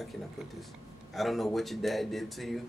how can I put this? I don't know what your dad did to you,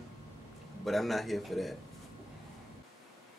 but I'm not here for that.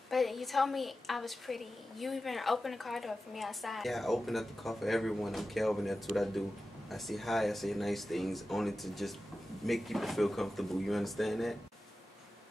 But you told me I was pretty. You even opened the car door for me outside. Yeah, I open up the car for everyone. I'm Calvin. That's what I do. I say hi. I say nice things, only to just make people feel comfortable. You understand that?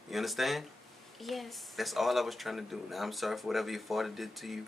You understand? Yes. That's all I was trying to do. Now I'm sorry for whatever your father did to you,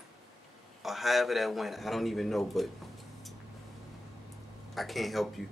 or however that went. I don't even know, but I can't help you.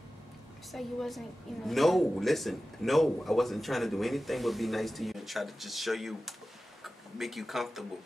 So you wasn't, you know. No, listen. No, I wasn't trying to do anything but be nice to you and try to just show you, make you comfortable.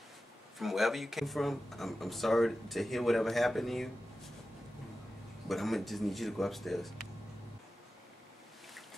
From wherever you came from, I'm, I'm sorry to hear whatever happened to you. But I'm gonna just need you to go upstairs.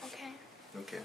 Okay. Okay.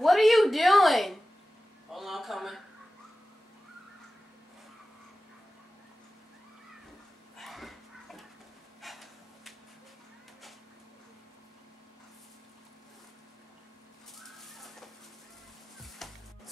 What are you doing? Hold on, coming.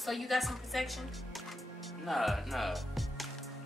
So you got some protection? Nah, nah.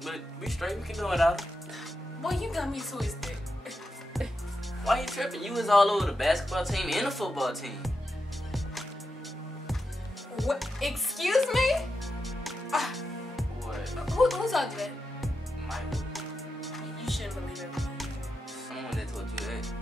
But we straight. We can do it out. Boy, you got me twisted. Why you tripping? You was all over the basketball team and the football team. What? Excuse me? Ah, What? who, who told you that? Michael? You shouldn't believe it. Someone that told you that.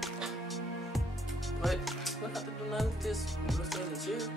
But we don't have to do nothing. Just go upstairs and chill.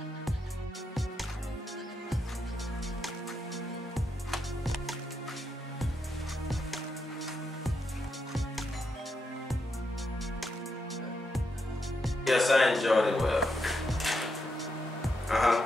Yes, I enjoyed it well. Uh huh.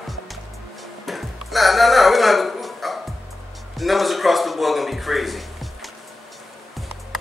Nah, nah, nah. We gonna have uh, numbers across the board gonna be crazy.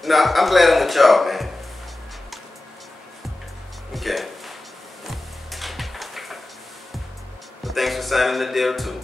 Nah, I'm glad I'm with y'all, man. Okay. Thanks for signing the deal too.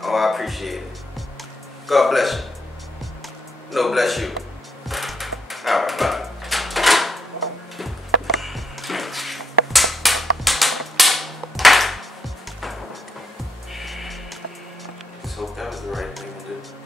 Oh, I appreciate it. God bless you. No, bless you. if that was the right thing to do.